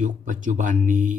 ยุคปัจจุบันนี้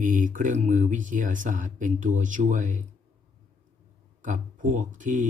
มีเครื่องมือวิทยาศาสตร์เป็นตัวช่วย กับพวกที่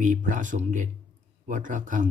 มีพระสมเด็จวัดระฆัง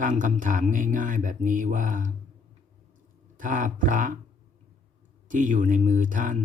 ตั้งคำถามง่ายๆแบบนี้ว่า ถ้าพระที่อยู่ในมือท่าน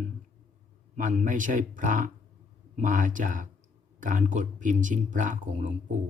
มันไม่ใช่พระมาจากการกดพิมพ์ชิ้นพระของหลวงปู่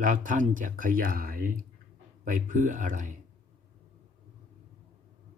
แล้วท่านจะขยาย ไปเพื่ออะไร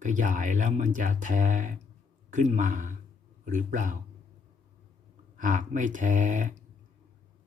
ขยายแล้วมันจะแท้ขึ้นมาหรือเปล่า หากไม่แท้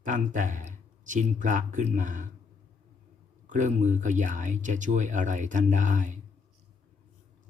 ตั้งแต่ชิ้นพระขึ้นมา เครื่องมือขยายจะช่วยอะไรท่านได้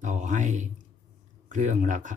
ต่อให้เครื่องราคา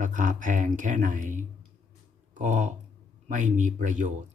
ราคาแพงแค่ไหน ก็ไม่มีประโยชน์